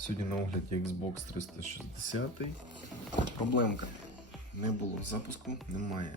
Сьогодні на огляді Xbox 360. Проблемка. Не було запуску, немає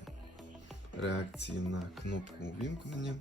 реакції на кнопку увімкнення.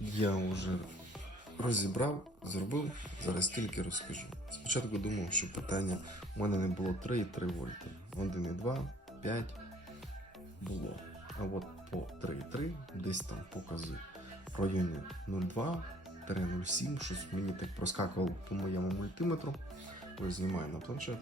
Я вже розібрав, зробив, зараз тільки розкажу. Спочатку думав, що питання у мене не було 3,3 вольта. 1,2, 5 було. А от по 3,3 десь там показує в районі 0,2 07, щось мені так проскакувало по моєму мультиметру. Ось знімаю на планшет.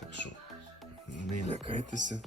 Так що не лякайтеся.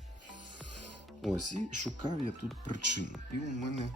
Ось, і шукав я тут причину. І у мене,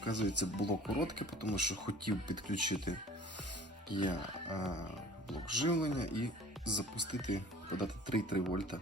вказується, було коротке, тому що хотів підключити я а, блок живлення і запустити, подати 3,3 вольта.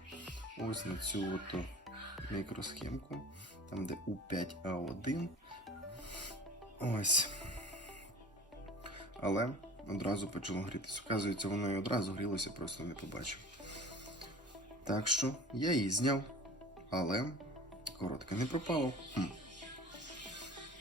Ось на цю от мікросхемку, там де U5A1. Ось. Але одразу почало грітися. Оказується, воно і одразу грілося, просто не побачив. Так що я її зняв, але коротке не пропало. Хм.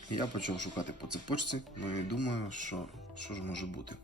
Я почав шукати по цепочці, ну і думаю, що, що ж може бути.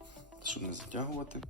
Щоб не затягувати,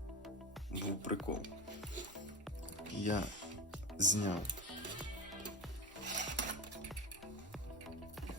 був прикол. Я зняв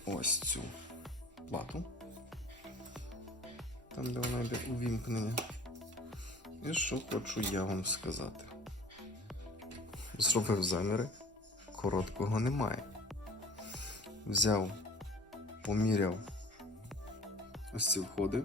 ось цю плату там, де вона йде увімкнення. І що хочу я вам сказати. Зробив заміри, короткого немає. Взяв, поміряв ось ці входи.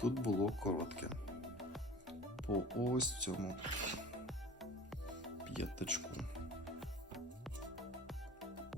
Тут було коротке. По ось цьому п'ятачку.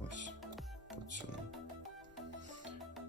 Ось по цьому.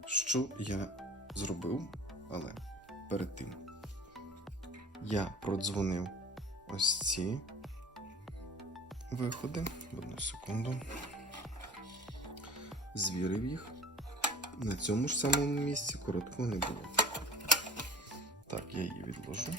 Що я зробив? Але перед тим я продзвонив ось ці виходи. Одну секунду. Звірив їх. На цьому ж самому місці короткого не було. Так, я її відложу.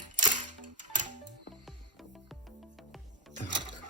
Так.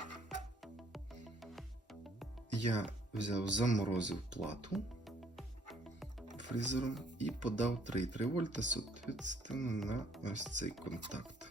Я взяв, заморозив плату фрізером і подав 3,3 вольта, соответственно, на ось цей контакт.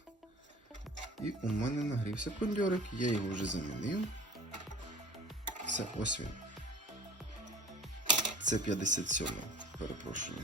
І у мене нагрівся кондьорик, я його вже замінив. Це ось він. Це 57 перепрошую.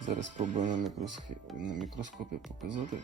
Зараз спробую на мікроскопі показати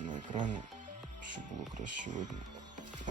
на екрані, щоб було краще видно.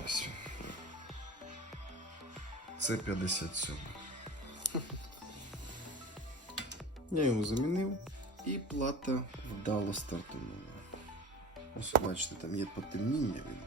Ось. Це 57. Я його замінив і плата вдало стартувала. Ось бачите, там є потемніння, він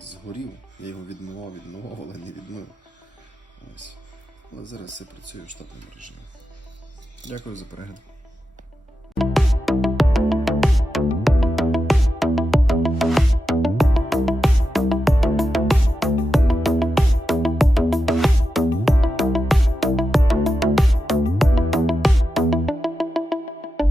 згорів. Я його відмивав, відмивав, але не відмив. Ось. Але зараз все працює в штатному режимі. Дякую за перегляд.